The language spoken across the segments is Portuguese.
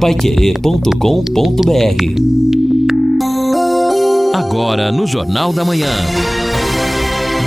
paiquerê.com.br Agora no Jornal da Manhã.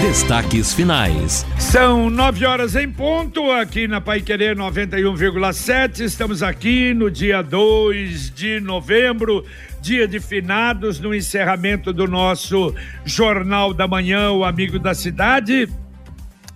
Destaques finais. São nove horas em ponto, aqui na Pai Querer 91,7. Estamos aqui no dia 2 de novembro, dia de finados, no encerramento do nosso Jornal da Manhã, o Amigo da Cidade.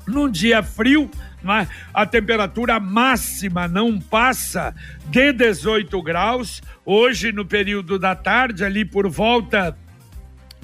Num dia frio, é? a temperatura máxima não passa de 18 graus. Hoje, no período da tarde, ali por volta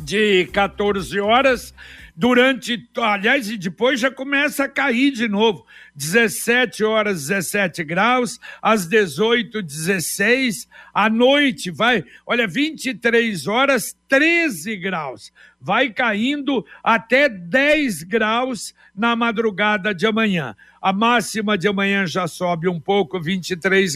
de 14 horas, durante, aliás, e depois já começa a cair de novo. 17 horas 17 graus, às 18 16, à noite vai, olha, 23 horas 13 graus. Vai caindo até 10 graus na madrugada de amanhã. A máxima de amanhã já sobe um pouco, 23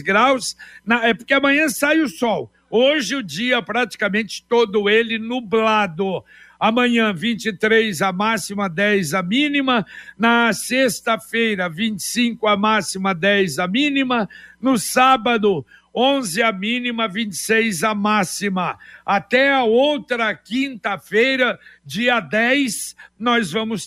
graus, na, é porque amanhã sai o sol. Hoje o dia praticamente todo ele nublado. Amanhã, 23 a máxima, 10 a mínima. Na sexta-feira, 25 a máxima, 10 a mínima. No sábado, 11 a mínima, 26 a máxima. Até a outra quinta-feira, dia 10, nós vamos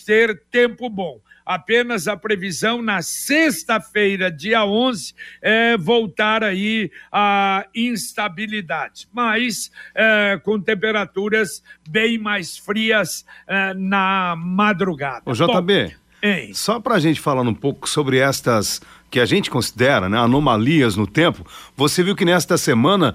ter tempo bom apenas a previsão na sexta-feira, dia 11, é voltar aí a instabilidade, mas é, com temperaturas bem mais frias é, na madrugada. O JB, Bom, só para a gente falar um pouco sobre estas que a gente considera né, anomalias no tempo, você viu que nesta semana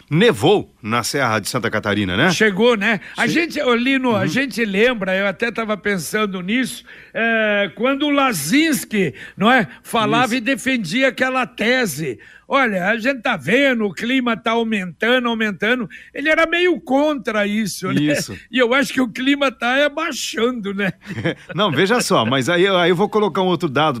nevou na Serra de Santa Catarina, né? Chegou, né? A gente, Lino, uhum. a gente lembra, eu até estava pensando nisso, é, quando o Lazinski, não é, falava Isso. e defendia aquela tese Olha, a gente tá vendo, o clima tá aumentando, aumentando. Ele era meio contra isso, né? Isso. E eu acho que o clima tá abaixando, né? Não, veja só, mas aí, aí eu vou colocar um outro dado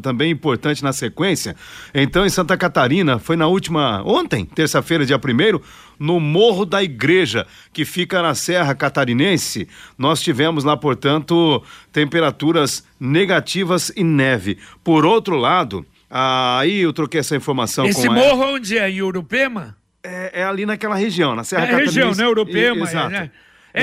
também importante na sequência. Então, em Santa Catarina, foi na última, ontem, terça-feira, dia primeiro, no Morro da Igreja, que fica na Serra Catarinense, nós tivemos lá, portanto, temperaturas negativas e neve. Por outro lado, aí eu troquei essa informação Esse com morro ela. onde é? Em Urupema? É, é, ali naquela região, na Serra é Catarinense. região, né? Urupema, e, exato. né? É,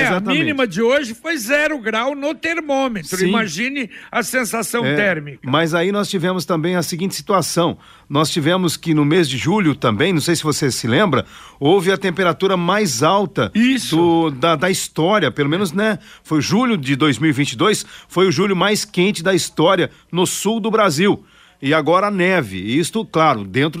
Exatamente. a mínima de hoje foi zero grau no termômetro. Sim. Imagine a sensação é, térmica. Mas aí nós tivemos também a seguinte situação. Nós tivemos que no mês de julho também, não sei se você se lembra, houve a temperatura mais alta do, da, da história, pelo menos, né? Foi julho de 2022, foi o julho mais quente da história no sul do Brasil e agora a neve. Isto, claro, dentro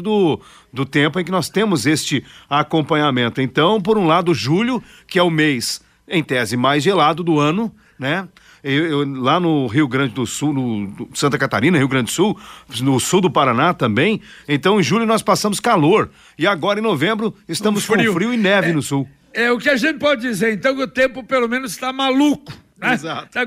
do, do tempo em que nós temos este acompanhamento. Então, por um lado, julho, que é o mês, em tese, mais gelado do ano, né? Eu, eu, lá no Rio Grande do Sul, no Santa Catarina, Rio Grande do Sul, no sul do Paraná também. Então, em julho nós passamos calor. E agora, em novembro, estamos frio. com frio e neve é, no sul. É o que a gente pode dizer, então, que o tempo pelo menos está maluco. Exato. Tá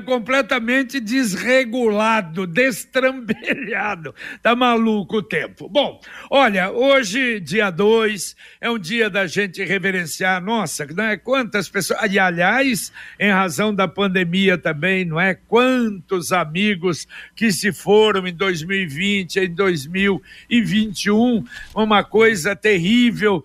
completamente desregulado, destrambelhado. Tá maluco o tempo. Bom, olha, hoje, dia 2, é um dia da gente reverenciar, nossa, né? Quantas pessoas. E, aliás, em razão da pandemia também, não é? Quantos amigos que se foram em 2020, em 2021, uma coisa terrível,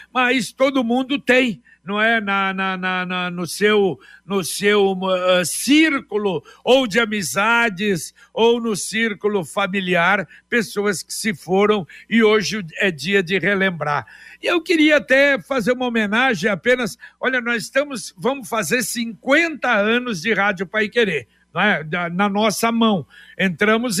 mas todo mundo tem não é na, na, na, na no seu no seu uh, círculo ou de amizades ou no círculo familiar pessoas que se foram e hoje é dia de relembrar. E eu queria até fazer uma homenagem apenas, olha, nós estamos vamos fazer 50 anos de Rádio Pai Querer né, na nossa mão. Entramos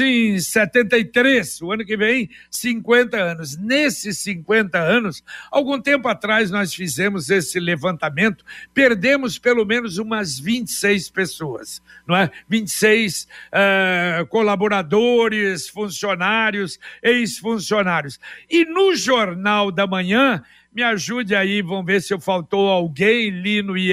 em 73, o ano que vem, 50 anos. Nesses 50 anos, algum tempo atrás nós fizemos esse levantamento, perdemos pelo menos umas 26 pessoas, não é? 26 uh, eh, colaboradores, funcionários, ex-funcionários. E no Jornal da Manhã, me ajude aí, vamos ver se faltou alguém, Lino e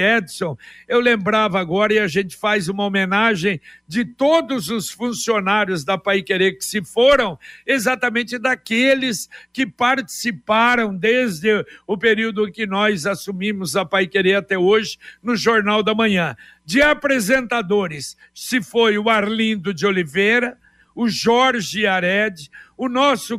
Edson. Eu lembrava agora e a gente faz uma homenagem de todos os funcionários da Pai Querer que se foram, exatamente daqueles que participaram desde o período que nós assumimos a Pai Querer até hoje no Jornal da Manhã. De apresentadores, se foi o Arlindo de Oliveira, o Jorge Ared, o nosso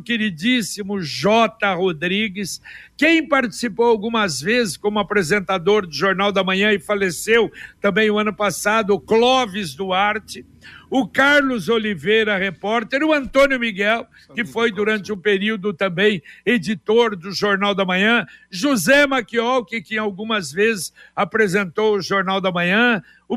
queridíssimo J. Rodrigues, quem participou algumas vezes como apresentador do Jornal da Manhã e faleceu também o ano passado, o Clóvis Duarte o Carlos Oliveira, repórter, o Antônio Miguel, que foi durante um período também editor do Jornal da Manhã, José Maquiol, que, que algumas vezes apresentou o Jornal da Manhã, o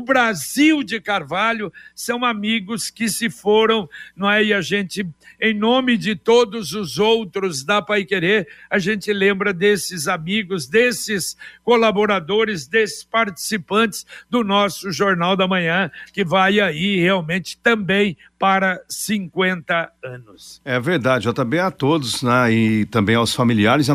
Brasil de Carvalho, são amigos que se foram, não é? E a gente, em nome de todos os outros da Pai Querer, a gente lembra desses amigos, desses colaboradores, desses participantes do nosso Jornal da Manhã, que vai aí realmente também para 50 anos. É verdade, eu também a todos, né, e também aos familiares, a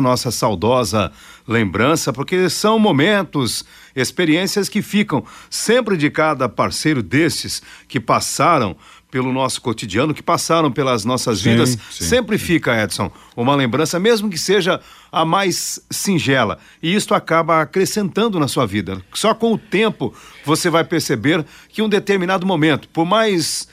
nossa saudosa lembrança, porque são momentos, experiências que ficam sempre de cada parceiro desses que passaram pelo nosso cotidiano, que passaram pelas nossas sim, vidas, sim, sempre sim. fica, Edson, uma lembrança, mesmo que seja a mais singela. E isto acaba acrescentando na sua vida. Só com o tempo você vai perceber que um determinado momento, por mais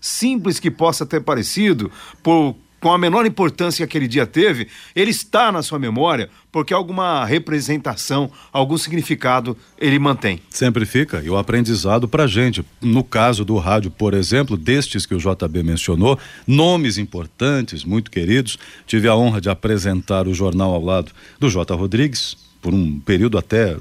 simples que possa ter parecido, por com a menor importância que aquele dia teve, ele está na sua memória porque alguma representação, algum significado ele mantém. Sempre fica, e o aprendizado para gente. No caso do rádio, por exemplo, destes que o JB mencionou, nomes importantes, muito queridos. Tive a honra de apresentar o jornal ao lado do J. Rodrigues, por um período até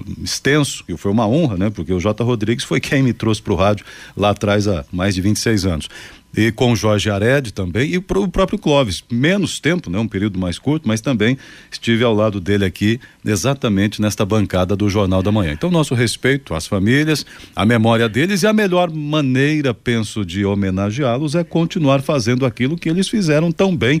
extenso, e foi uma honra, né? Porque o J. Rodrigues foi quem me trouxe para o rádio lá atrás há mais de 26 anos e com Jorge Ared também e o próprio Clóvis. Menos tempo, né? um período mais curto, mas também estive ao lado dele aqui, exatamente nesta bancada do Jornal da Manhã. Então, nosso respeito às famílias, a memória deles e a melhor maneira, penso, de homenageá-los é continuar fazendo aquilo que eles fizeram tão bem,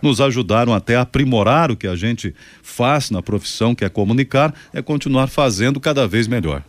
nos ajudaram até a aprimorar o que a gente faz na profissão, que é comunicar, é continuar fazendo cada vez melhor.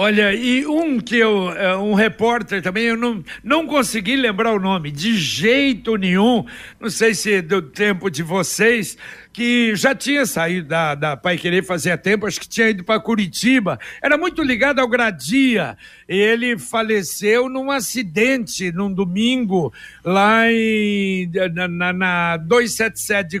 Olha, e um que eu, é, um repórter também, eu não, não consegui lembrar o nome, de jeito nenhum, não sei se do tempo de vocês, que já tinha saído da, da Pai Querer fazia tempo, acho que tinha ido para Curitiba, era muito ligado ao Gradia. Ele faleceu num acidente num domingo lá em, na, na, na 277 de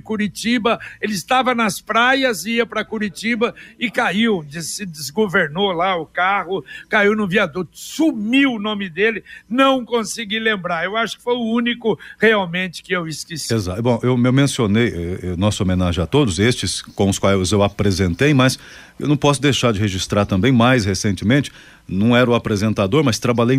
Curitiba. Ele estava nas praias, ia para Curitiba e caiu, se desgovernou lá o carro, caiu no viaduto, sumiu o nome dele, não consegui lembrar. Eu acho que foi o único realmente que eu esqueci. Exato. Bom, eu, eu mencionei eh, eh nossa homenagem homenagem a todos estes com os quais eu apresentei, mas eu não posso deixar de registrar também mais recentemente. Não era o apresentador, mas trabalhei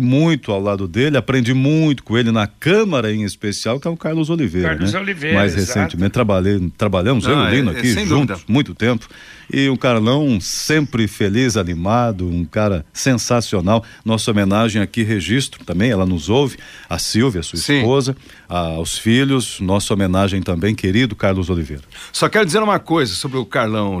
muito ao lado dele, aprendi muito com ele na Câmara em especial, que é o Carlos Oliveira. Carlos né? Oliveira. Mais exato. recentemente trabalhei, trabalhamos eu e o é, Lino aqui é, juntos, dúvida. muito tempo. E um Carlão sempre feliz, animado, um cara sensacional. Nossa homenagem aqui, registro também, ela nos ouve, a Silvia, sua Sim. esposa, aos filhos, nossa homenagem também, querido Carlos Oliveira. Só quero dizer uma coisa sobre o Carlão,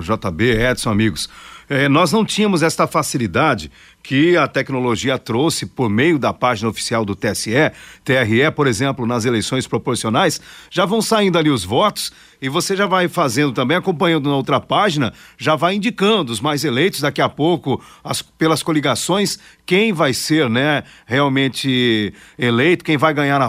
JB, Edson, amigos. É, nós não tínhamos esta facilidade que a tecnologia trouxe por meio da página oficial do TSE, TRE, por exemplo, nas eleições proporcionais, já vão saindo ali os votos e você já vai fazendo também, acompanhando na outra página, já vai indicando os mais eleitos daqui a pouco, as, pelas coligações, quem vai ser, né, realmente eleito, quem vai ganhar a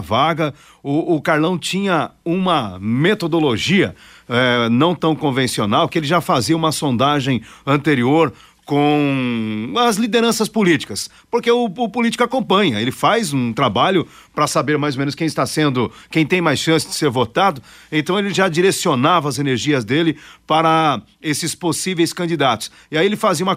vaga. O, o Carlão tinha uma metodologia é, não tão convencional, que ele já fazia uma sondagem anterior com as lideranças políticas, porque o, o político acompanha, ele faz um trabalho para saber mais ou menos quem está sendo, quem tem mais chance de ser votado, então ele já direcionava as energias dele para esses possíveis candidatos. E aí ele fazia uma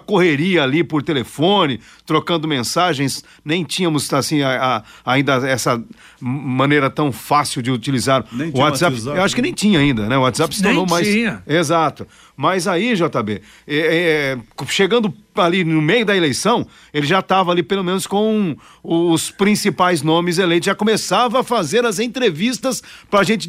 correria ali por telefone, trocando mensagens, nem tínhamos assim a, a, ainda essa maneira tão fácil de utilizar o WhatsApp. WhatsApp. Eu acho que nem tinha ainda, né? O WhatsApp se tornou nem mais. Tinha. Exato. Mas aí, JB, é, é, chegando ali no meio da eleição, ele já estava ali pelo menos com os principais nomes eleitos, já começava a fazer as entrevistas para a gente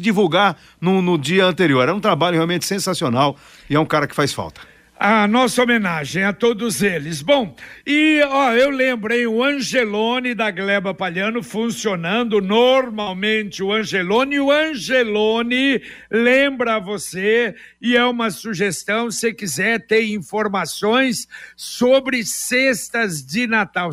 divulgar no, no dia anterior. Era um trabalho realmente sensacional e é um cara que faz falta a nossa homenagem a todos eles. Bom, e ó, eu lembrei o Angelone da Gleba Palhano funcionando normalmente o Angelone. O Angelone lembra você e é uma sugestão se quiser ter informações sobre cestas de Natal,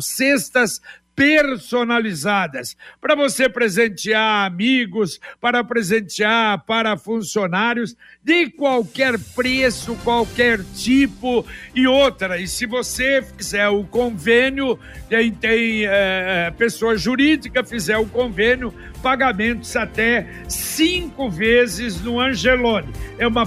cestas personalizadas para você presentear amigos, para presentear para funcionários de qualquer preço, qualquer tipo e outra. E se você fizer o convênio, quem tem é, pessoa jurídica fizer o convênio, pagamentos até cinco vezes no Angelone. É uma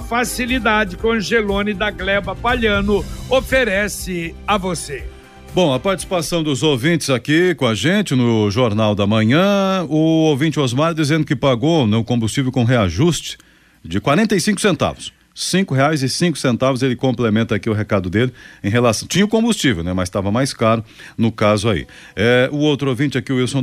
facilidade que o Angelone da Gleba Palhano oferece a você. Bom, a participação dos ouvintes aqui com a gente no Jornal da Manhã, o ouvinte Osmar dizendo que pagou no combustível com reajuste de 45 centavos. Cinco reais e cinco centavos, ele complementa aqui o recado dele em relação, tinha o combustível, né, mas estava mais caro no caso aí. É, o outro ouvinte aqui, o Wilson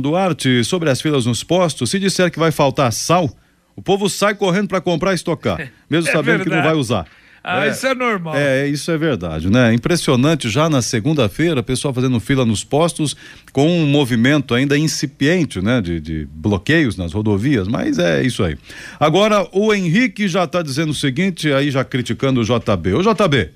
Duarte, sobre as filas nos postos, se disser que vai faltar sal, o povo sai correndo para comprar e estocar, mesmo é sabendo verdade. que não vai usar. Ah, é, isso é normal. É, isso é verdade, né? Impressionante já na segunda-feira, pessoal fazendo fila nos postos com um movimento ainda incipiente, né? De, de bloqueios nas rodovias, mas é isso aí. Agora, o Henrique já está dizendo o seguinte, aí já criticando o JB. Ô JB,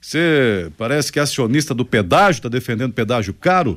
você parece que é acionista do pedágio, está defendendo pedágio caro?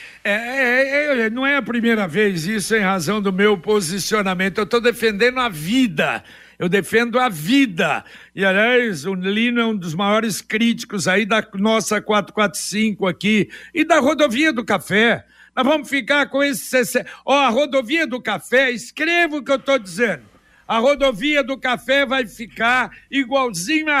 É, é, é, não é a primeira vez isso em razão do meu posicionamento. Eu estou defendendo a vida eu defendo a vida. E, aliás, o Lino é um dos maiores críticos aí da nossa 445 aqui e da rodovia do café. Nós vamos ficar com esse. Ó, oh, a rodovia do café, escreva o que eu estou dizendo a rodovia do café vai ficar igualzinho a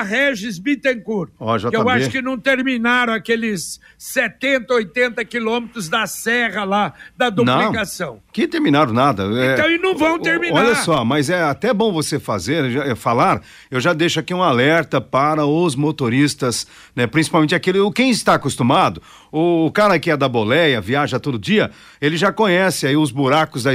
Regis Bittencourt. Oh, que eu acho que não terminaram aqueles 70, 80 quilômetros da serra lá, da duplicação. Não, que terminaram nada. É, então, e não vão terminar. Olha só, mas é até bom você fazer, já, falar, eu já deixo aqui um alerta para os motoristas, né, principalmente aquele, quem está acostumado, o cara que é da boleia, viaja todo dia, ele já conhece aí os buracos da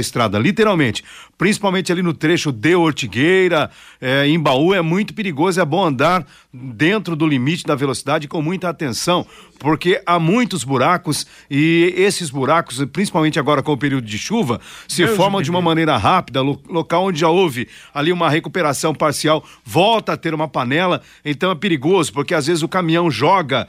estrada, literalmente. Principalmente ali no trecho de Ortigueira, é, em Baú, é muito perigoso, é bom andar dentro do limite da velocidade com muita atenção, porque há muitos buracos e esses buracos, principalmente agora com o período de chuva, se Deus formam de uma maneira rápida, local onde já houve ali uma recuperação parcial, volta a ter uma panela, então é perigoso, porque às vezes o caminhão joga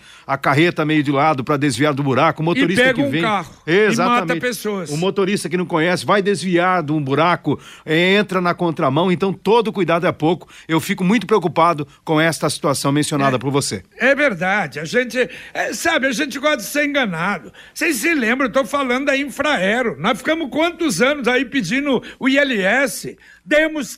a carreta meio de lado para desviar do buraco, o motorista e pega que um vem, carro exatamente, e mata pessoas. O motorista que não conhece vai desviar de um buraco, entra na contramão, então todo cuidado é pouco. Eu fico muito preocupado com esta situação mencionada é, por você. É verdade, a gente, é, sabe, a gente gosta de ser enganado. Vocês se lembram, tô falando da Infraero. Nós ficamos quantos anos aí pedindo o ILS? Demos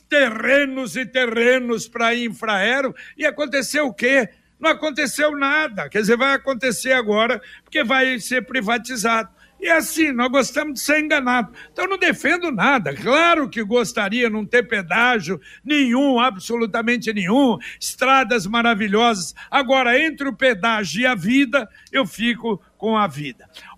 terrenos e terrenos para a Infraero e aconteceu o quê? Não aconteceu nada. Quer dizer, vai acontecer agora, porque vai ser privatizado. E assim, nós gostamos de ser enganados. Então, não defendo nada. Claro que gostaria não ter pedágio nenhum, absolutamente nenhum, estradas maravilhosas. Agora, entre o pedágio e a vida, eu fico com a vida.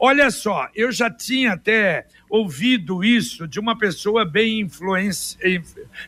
Olha só, eu já tinha até ouvido isso de uma pessoa bem influência,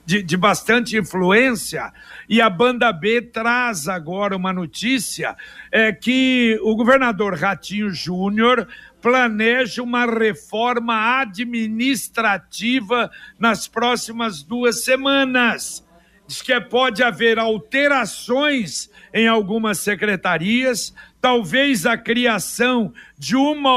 de, de bastante influência, e a banda B traz agora uma notícia é, que o governador Ratinho Júnior planeja uma reforma administrativa nas próximas duas semanas. Diz que pode haver alterações em algumas secretarias, talvez a criação de uma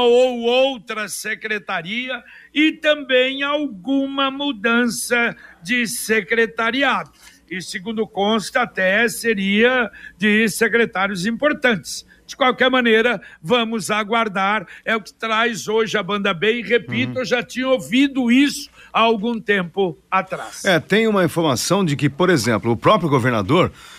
ou outra secretaria e também alguma mudança de secretariado. E, segundo consta, até seria de secretários importantes. De qualquer maneira, vamos aguardar. É o que traz hoje a banda B. E repito, uhum. eu já tinha ouvido isso há algum tempo atrás. É, tem uma informação de que, por exemplo, o próprio governador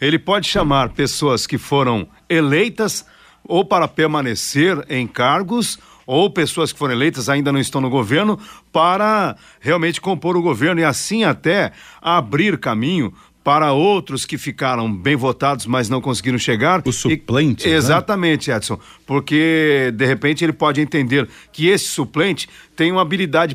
ele pode chamar pessoas que foram eleitas ou para permanecer em cargos ou pessoas que foram eleitas ainda não estão no governo para realmente compor o governo e assim até abrir caminho para outros que ficaram bem votados, mas não conseguiram chegar. O suplente. E... Exatamente, né? Edson. Porque, de repente, ele pode entender que esse suplente tem uma habilidade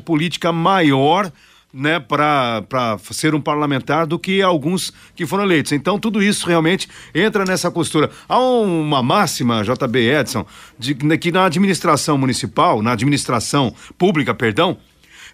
política maior né, para ser um parlamentar do que alguns que foram eleitos. Então, tudo isso realmente entra nessa costura. Há uma máxima, JB Edson, de, que na administração municipal, na administração pública, perdão,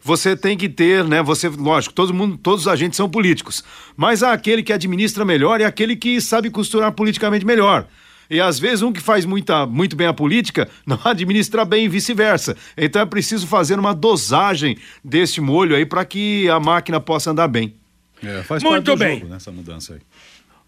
você tem que ter, né? Você, lógico, todo mundo, todos os agentes são políticos, mas há aquele que administra melhor e aquele que sabe costurar politicamente melhor. E às vezes um que faz muita, muito bem a política não administra bem e vice-versa. Então é preciso fazer uma dosagem deste molho aí para que a máquina possa andar bem. É, faz muito parte do bem. jogo nessa mudança aí.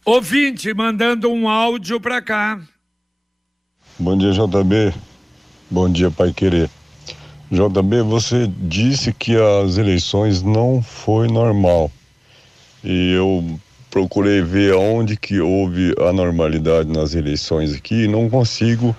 Ouvinte mandando um áudio para cá. Bom dia, JB. Bom dia, Pai Querer. JB, você disse que as eleições não foi normal. E eu procurei ver onde que houve anormalidade nas eleições aqui e não consigo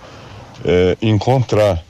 é, encontrar.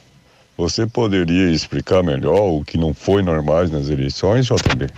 Você poderia explicar melhor o que não foi normal nas eleições, JB?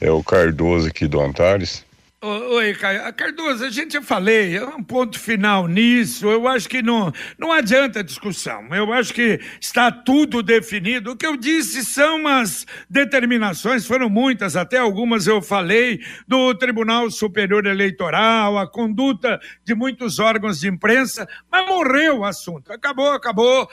É o Cardoso aqui do Antares. Oi, Cardoso, a gente já falei, é um ponto final nisso. Eu acho que não, não adianta discussão. Eu acho que está tudo definido. O que eu disse são as determinações, foram muitas, até algumas eu falei, do Tribunal Superior Eleitoral, a conduta de muitos órgãos de imprensa, mas morreu o assunto. Acabou, acabou.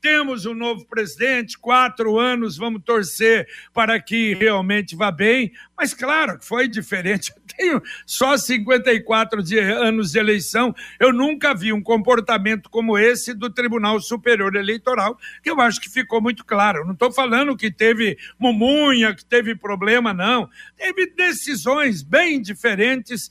Temos um novo presidente, quatro anos, vamos torcer para que realmente vá bem. Mas claro que foi diferente. Eu tenho só 54 de anos de eleição. Eu nunca vi um comportamento como esse do Tribunal Superior Eleitoral, que eu acho que ficou muito claro. Não estou falando que teve mumunha, que teve problema, não. Teve decisões bem diferentes,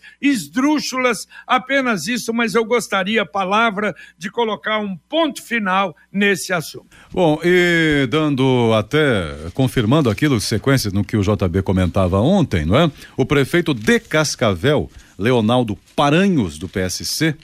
esdrúxulas, apenas isso, mas eu gostaria, palavra, de colocar um ponto final nesse assunto. Bom, e dando até, confirmando aquilo, sequência no que o JB comentava ontem, não é? O prefeito de Cascavel, Leonardo Paranhos, do PSC,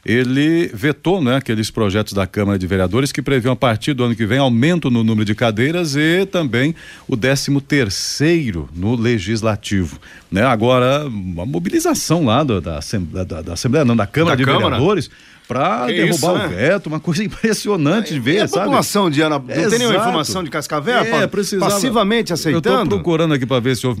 ele vetou né, aqueles projetos da Câmara de Vereadores que previam a partir do ano que vem aumento no número de cadeiras e também o 13 terceiro no legislativo. Né? Agora, uma mobilização lá do, da, da, da, Assembleia, não, da Câmara da de Câmara? Vereadores para derrubar isso, o né? veto, uma coisa impressionante de ver, e a sabe? população de Ana, não Exato. tem nenhuma informação de Cascavel? É, precisava, passivamente aceitando? Eu estou procurando aqui para ver se houve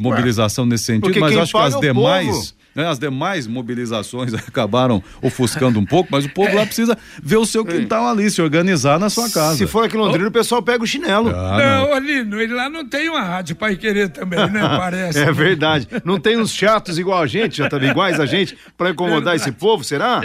mobilização Ué, nesse sentido, mas acho que as é demais... Povo né? As demais mobilizações acabaram ofuscando um pouco, mas o povo lá precisa ver o seu quintal ali, se organizar na sua casa. Se for aqui em Londrina, oh. o pessoal pega o chinelo. Ah, não, ali, ele lá não tem uma rádio para querer também, né? Parece. é verdade. Não tem uns chatos igual a gente, já também iguais a gente, para incomodar esse povo, será?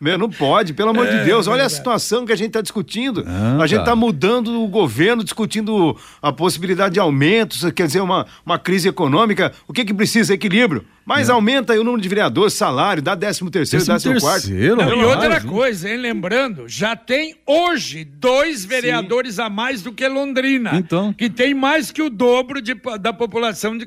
Meu, não pode, pelo amor é, de Deus. Olha a situação que a gente está discutindo. Ah, a gente está mudando o governo, discutindo a possibilidade de aumentos, quer dizer, uma, uma crise econômica. O que que precisa? Equilíbrio. Mas é. aumenta aí o número de vereadores, salário, dá 13 terceiro, décimo, quarto. Não, e outra coisa, hein, lembrando, já tem hoje dois vereadores Sim. a mais do que Londrina. Então. Que tem mais que o dobro de, da população de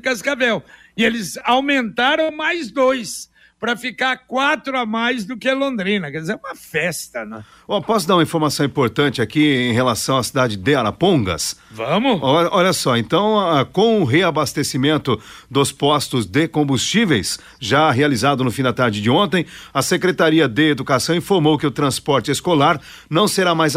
Cascavel. E eles aumentaram mais dois para ficar quatro a mais do que Londrina. Quer dizer, é uma festa, né? Oh, posso dar uma informação importante aqui em relação à cidade de Arapongas? Vamos. Olha, olha só, então, com o reabastecimento dos postos de combustíveis, já realizado no fim da tarde de ontem, a Secretaria de Educação informou que o transporte escolar não será mais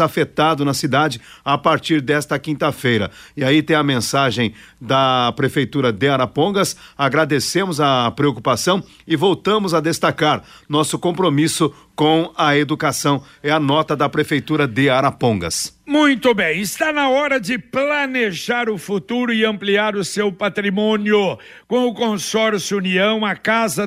afetado na cidade a partir desta quinta-feira. E aí tem a mensagem da Prefeitura de Arapongas. Agradecemos a preocupação e voltamos a destacar. Nosso compromisso com a educação. É a nota da Prefeitura de Arapongas. Muito bem, está na hora de planejar o futuro e ampliar o seu patrimônio. Com o consórcio União, a casa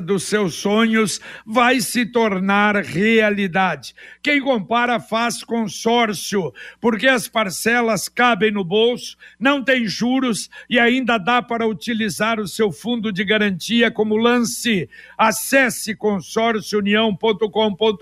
dos seus sonhos vai se tornar realidade. Quem compara faz consórcio, porque as parcelas cabem no bolso, não tem juros e ainda dá para utilizar o seu fundo de garantia como lance. Acesse consórciounião.com.br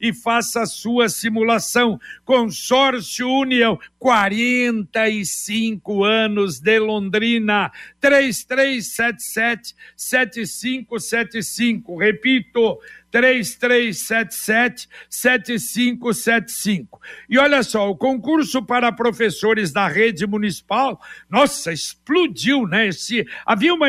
e faça a sua simulação. Consórcio União, 45 anos de Londrina, 3377 7575. Repito, 3377 7575. E olha só, o concurso para professores da rede municipal, nossa, explodiu, né? Esse, havia uma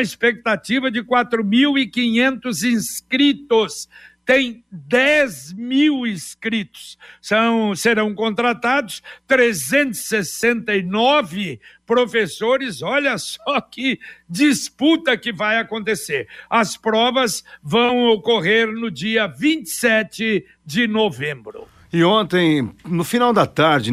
expectativa de 4.500 inscritos tem 10 mil inscritos. São, serão contratados 369 professores. Olha só que disputa que vai acontecer. As provas vão ocorrer no dia 27 de novembro. E ontem, no final da tarde,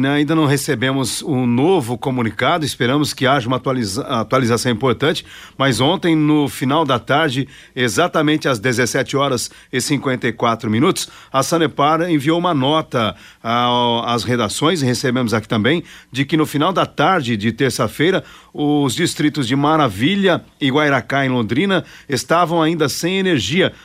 né, ainda não recebemos um novo comunicado, esperamos que haja uma atualiza atualização importante, mas ontem, no final da tarde, exatamente às 17 horas e 54 minutos, a Sanepar enviou uma nota às redações, e recebemos aqui também, de que no final da tarde de terça-feira, os distritos de Maravilha e Guairacá, em Londrina, estavam ainda sem energia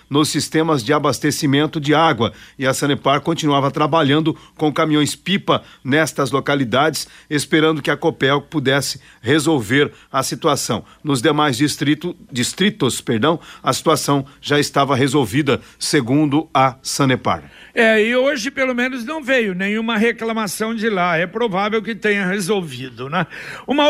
nos sistemas de abastecimento de água e a Sanepar continuava trabalhando com caminhões-pipa nestas localidades, esperando que a Copel pudesse resolver a situação. Nos demais distrito, distritos, perdão, a situação já estava resolvida, segundo a Sanepar. É, e hoje pelo menos não veio nenhuma reclamação de lá. É provável que tenha resolvido, né? Uma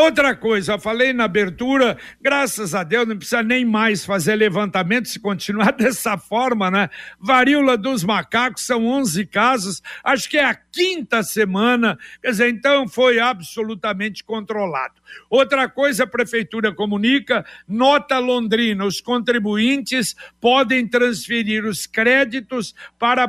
outra coisa, falei na abertura, graças a Deus não precisa nem mais fazer levantamento se continuar dessa forma, né? Varíola dos macacos são 11 casos, acho que é a quinta semana, quer dizer, então foi absolutamente controlado. Outra coisa, a prefeitura comunica, nota Londrina, os contribuintes podem transferir os créditos para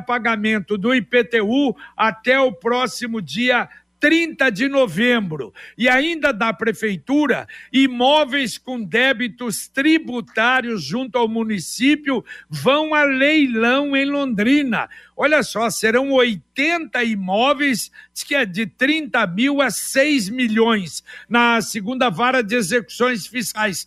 pagamento do IPTU até o próximo dia 30 de novembro. E ainda da prefeitura, imóveis com débitos tributários junto ao município vão a leilão em Londrina. Olha só, serão 80 imóveis, que é de 30 mil a 6 milhões, na segunda vara de execuções fiscais.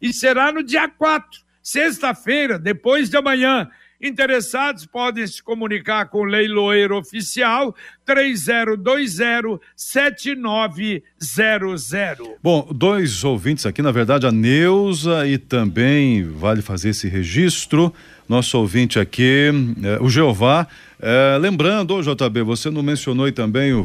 E será no dia 4, sexta-feira, depois de amanhã. Interessados podem se comunicar com o leiloeiro oficial 3020-7900. Bom, dois ouvintes aqui, na verdade, a Neuza e também vale fazer esse registro. Nosso ouvinte aqui, é, o Jeová. É, lembrando, ô JB, você não mencionou aí também o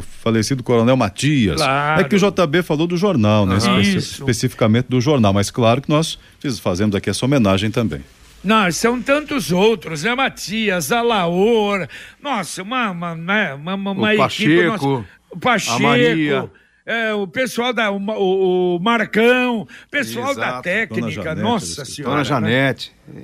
falecido Coronel Matias. Claro. É que o JB falou do jornal, né? Especi especificamente do jornal, mas claro que nós fazemos aqui essa homenagem também. Não, são tantos outros, né? Matias, Alaor, nossa, uma, uma, né? uma, uma, uma o Pacheco, equipe. Nossa, o Pacheco. É, o pessoal da o, o Marcão, pessoal Exato. da técnica, Janete, nossa senhora. Dona Janete. Né?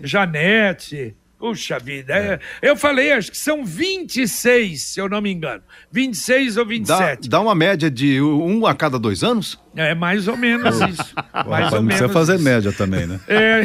Janete. Puxa vida, é. eu falei, acho que são 26, se eu não me engano. 26 ou 27. Dá, dá uma média de um a cada dois anos? É mais ou menos isso. mais ou não menos precisa fazer isso. média também, né? É,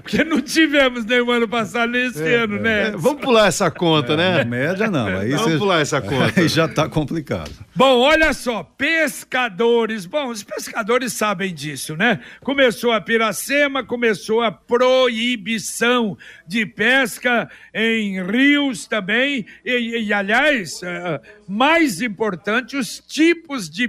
porque não tivemos nenhum ano passado nesse é, ano, né? É, vamos pular essa conta, né? Média não. Aí vamos você... pular essa conta. Aí já está complicado. Bom, olha só, pescadores. Bom, os pescadores sabem disso, né? Começou a piracema, começou a proibição de pesca em rios também. E, e aliás, uh, mais importante, os tipos de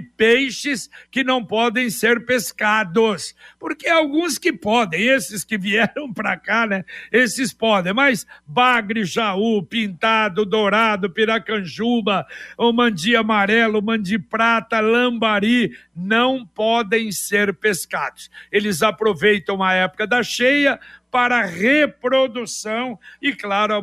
peixes que não podem ser pescados. Porque alguns que podem, esses que vieram para cá, né? Esses podem, mas bagre, jaú, pintado, dourado, piracanjuba, o mandi amarelo, mandi prata, lambari, não podem ser pescados. Eles aproveitam a época da cheia para a reprodução e, claro, a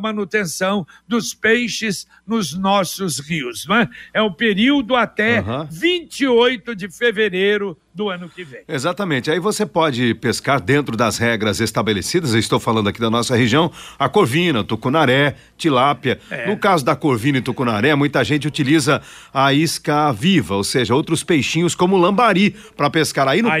manutenção dos peixes nos nossos rios. Não é? é o período até uhum. 28 de fevereiro do ano que vem. Exatamente. Aí você pode pescar dentro das regras estabelecidas. Estou falando aqui da nossa região, a corvina, tucunaré, tilápia. É. No caso da corvina e tucunaré, muita gente utiliza a isca viva, ou seja, outros peixinhos como lambari para pescar. Aí no Aí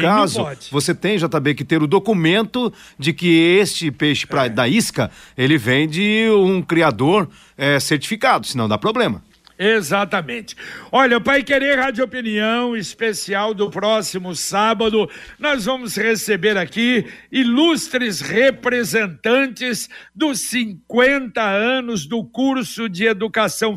caso, você tem JB que ter o documento de que este peixe pra, é. da isca, ele vem de um criador é, certificado, senão dá problema. Exatamente. Olha, o Pai Querer Rádio Opinião especial do próximo sábado, nós vamos receber aqui ilustres representantes dos 50 anos do curso de Educação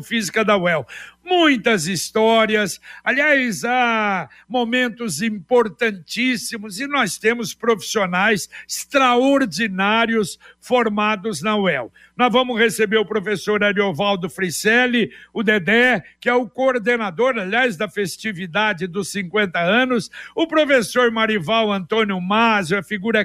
Física da UEL muitas histórias. Aliás, há momentos importantíssimos e nós temos profissionais extraordinários formados na UEL. Nós vamos receber o professor Ariovaldo Fricelli, o Dedé, que é o coordenador, aliás, da festividade dos 50 anos, o professor Marival Antônio Mazio, a figura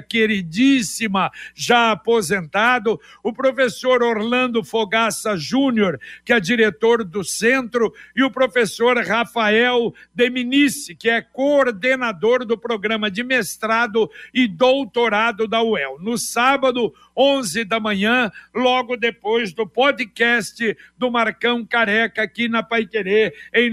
queridíssima, já aposentado, o professor Orlando Fogaça Júnior, que é diretor do centro, e o professor Rafael Deminice, que é coordenador do programa de mestrado e doutorado da UEL. No sábado, 11 da manhã, logo depois do podcast do Marcão Careca aqui na Paiquerê em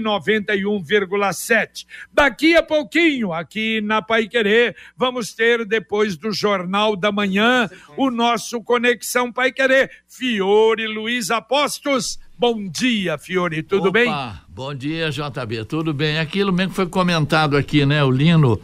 91,7. Daqui a pouquinho, aqui na Paiquerê, vamos ter depois do Jornal da Manhã o nosso Conexão Paiquerê. Fiore Luiz Apostos. Bom dia, Fiore, tudo Opa, bem? Bom dia, JB, tudo bem? Aquilo mesmo que foi comentado aqui, né? O Lino,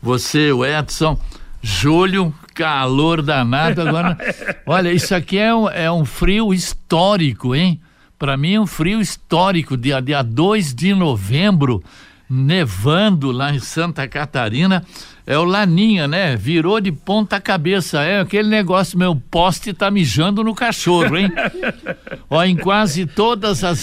você, o Edson, Julho, calor danado. Agora, olha, isso aqui é um, é um frio histórico, hein? Para mim, é um frio histórico. Dia, dia 2 de novembro, nevando lá em Santa Catarina. É o Laninha, né? Virou de ponta cabeça. É aquele negócio, meu poste tá mijando no cachorro, hein? Ó, em quase todas as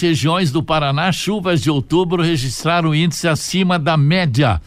regiões do Paraná, chuvas de outubro registraram índice acima da média.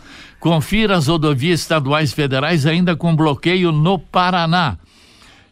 Confira as rodovias estaduais federais ainda com bloqueio no Paraná.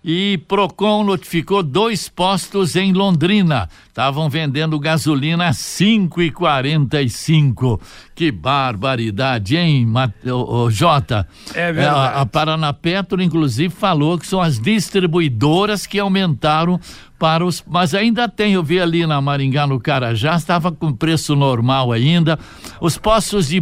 E Procon notificou dois postos em Londrina. Estavam vendendo gasolina a cinco e quarenta e cinco. Que barbaridade, hein, o, Jota? É verdade. A, a Paraná Petro, inclusive, falou que são as distribuidoras que aumentaram para os. Mas ainda tem, eu vi ali na Maringá, no Carajá, estava com preço normal ainda. Os postos de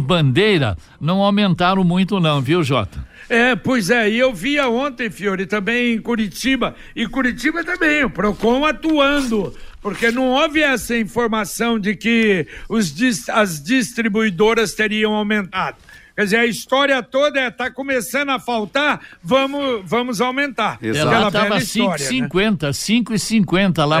bandeira não aumentaram muito, não, viu, Jota? É, pois é, e eu via ontem, Fiore, também em Curitiba, e Curitiba também, o PROCON atuando, porque não houve essa informação de que os, as distribuidoras teriam aumentado. Quer dizer, a história toda é tá começando a faltar, vamos, vamos aumentar. Exato. Ela estava 5,50, né? 5,50 lá,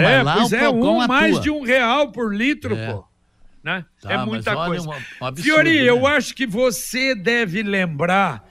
é, mas lá pois o é, um atua. mais de um real por litro, é. pô. Né? Tá, é muita coisa. Um absurdo, Fiori, né? eu acho que você deve lembrar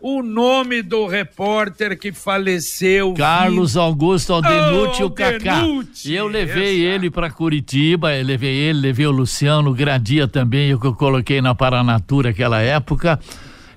o nome do repórter que faleceu. Carlos Augusto Aldenucci, oh, o Cacá. E eu levei essa. ele para Curitiba, eu levei ele, levei o Luciano Gradia também, o que eu coloquei na Paranatura naquela época.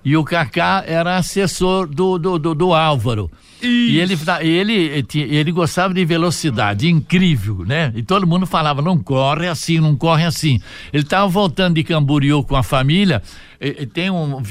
E o Cacá era assessor do, do, do, do Álvaro. E ele, ele, ele gostava de velocidade, incrível, né? E todo mundo falava, não corre assim, não corre assim. Ele estava voltando de Camboriú com a família, e, e tem um,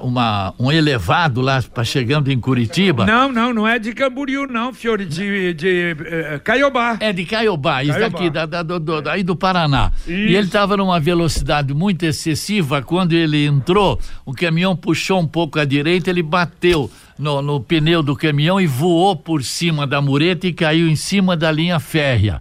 uma, um elevado lá para chegando em Curitiba. Não, não, não é de Camboriú, não, Fiore, de, de uh, Caiobá. É de Caiobá, isso Caiobá. daqui, da, da, do, do, aí do Paraná. Isso. E ele estava numa velocidade muito excessiva. Quando ele entrou, o caminhão puxou um pouco à direita, ele bateu no, no pneu do caminhão e voou por cima da mureta e caiu em cima da linha férrea.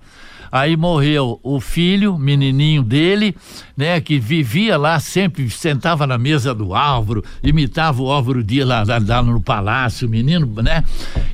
Aí morreu o filho, menininho dele, né, que vivia lá, sempre sentava na mesa do Álvaro, imitava o Álvaro Dia lá, lá, lá, no palácio, o menino, né?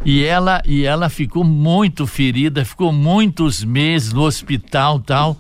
E ela e ela ficou muito ferida, ficou muitos meses no hospital, tal.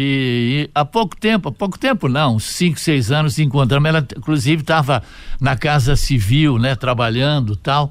E, e, há pouco tempo, há pouco tempo não, uns 5, 6 anos encontramos. Ela, inclusive, estava na Casa Civil, né, trabalhando tal.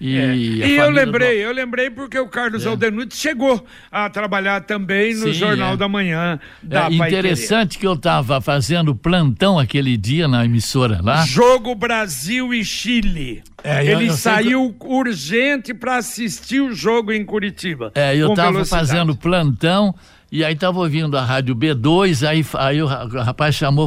E, é. e eu lembrei, do... eu lembrei porque o Carlos é. Aldenucci chegou a trabalhar também no Sim, Jornal é. da Manhã da é interessante que eu estava fazendo plantão aquele dia na emissora lá. Jogo Brasil e Chile. É, eu, Ele eu saiu urgente para assistir o jogo em Curitiba. É, eu estava fazendo plantão e aí estava ouvindo a rádio B2, aí, aí o rapaz chamou,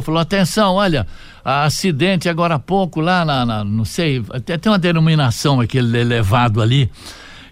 falou, atenção, olha, acidente agora há pouco lá na, na não sei, até tem uma denominação aquele elevado ali,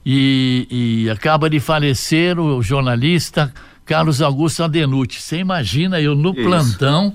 e, e acaba de falecer o jornalista Carlos Augusto Adenucci. Você imagina eu no Isso. plantão,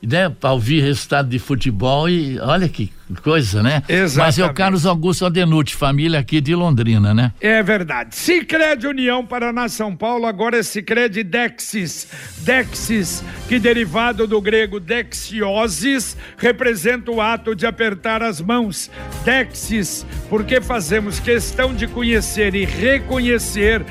né, para ouvir resultado de futebol e olha que coisa, né? Exatamente. Mas é o Carlos Augusto Adenucci, família aqui de Londrina, né? É verdade. Cicred União Paraná São Paulo, agora é Cicred Dexis. Dexis, que derivado do grego dexiosis, representa o ato de apertar as mãos. Dexis, porque fazemos questão de conhecer e reconhecer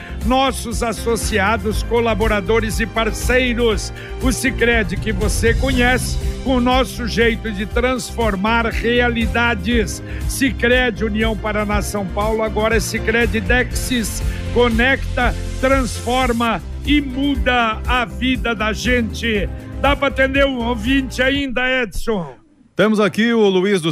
nossos associados, colaboradores e parceiros. O Cicred que você conhece, com o nosso jeito de transformar realidades realidades. Sicredi União Paraná São Paulo, agora é Sicredi Dexis. Conecta, transforma e muda a vida da gente. Dá para atender um ouvinte ainda, Edson? Temos aqui o Luiz do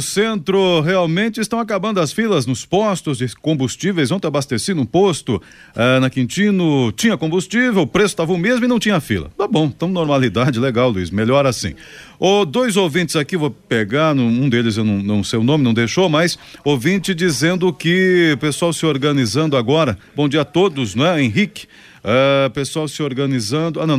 Centro. Realmente estão acabando as filas nos postos de combustíveis. Ontem abasteci num posto uh, na Quintino, tinha combustível, o preço estava o mesmo e não tinha fila. Tá bom, então normalidade, legal, Luiz. Melhor assim. O dois ouvintes aqui, vou pegar, um deles eu não, não sei o nome, não deixou, mas ouvinte dizendo que o pessoal se organizando agora. Bom dia a todos, não é? Henrique. Uh, pessoal se organizando. Ah, não,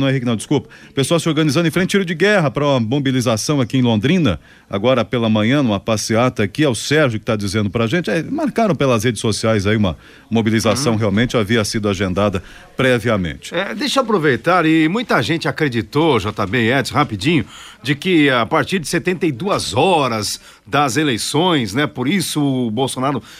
não é Henrique, não, desculpa. Pessoal se organizando em frente tiro de guerra para uma mobilização aqui em Londrina. Agora pela manhã, numa passeata aqui, é o Sérgio que está dizendo para a gente. É, marcaram pelas redes sociais aí uma mobilização, uhum. realmente havia sido agendada previamente. É, deixa eu aproveitar, e muita gente acreditou, JB Edson, rapidinho, de que a partir de 72 horas das eleições, né? Por isso o Bolsonaro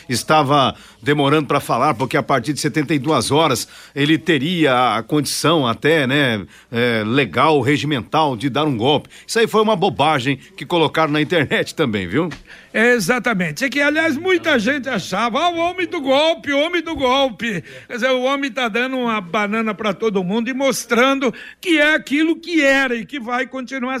estava demorando para falar, porque a partir de 72 horas ele teria a condição até, né, é, legal, regimental de dar um golpe. Isso aí foi uma bobagem que colocaram na internet também, viu? Exatamente. É que, aliás, muita gente achava, ah, o homem do golpe, o homem do golpe. Quer dizer, o homem está dando uma banana para todo mundo e mostrando que é aquilo que era e que vai continuar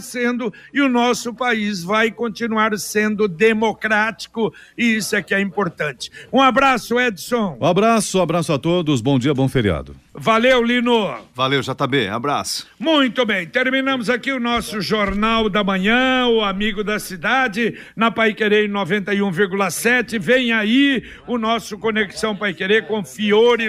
sendo, e o nosso país vai continuar sendo democrático, e isso é que é importante. Um abraço, Edson. Um abraço, um abraço a todos, bom dia, bom feriado. Valeu, Lino. Valeu, JB. Abraço. Muito bem. Terminamos aqui o nosso Jornal da Manhã, o Amigo da Cidade, na Pai Querer 91,7. Vem aí o nosso Conexão Pai Querer com Fiore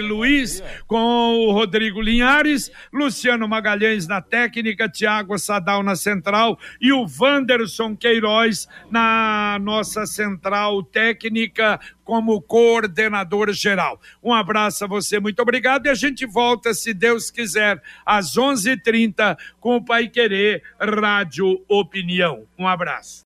Luiz, com o Rodrigo Linhares, Luciano Magalhães na técnica, Tiago Sadal na central e o Wanderson Queiroz na nossa central técnica como coordenador geral. Um abraço a você, muito obrigado. E a gente volta, se Deus quiser, às 11:30 h 30 com o Pai Querer Rádio Opinião. Um abraço.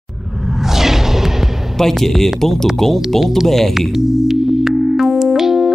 Paiquerê.com.br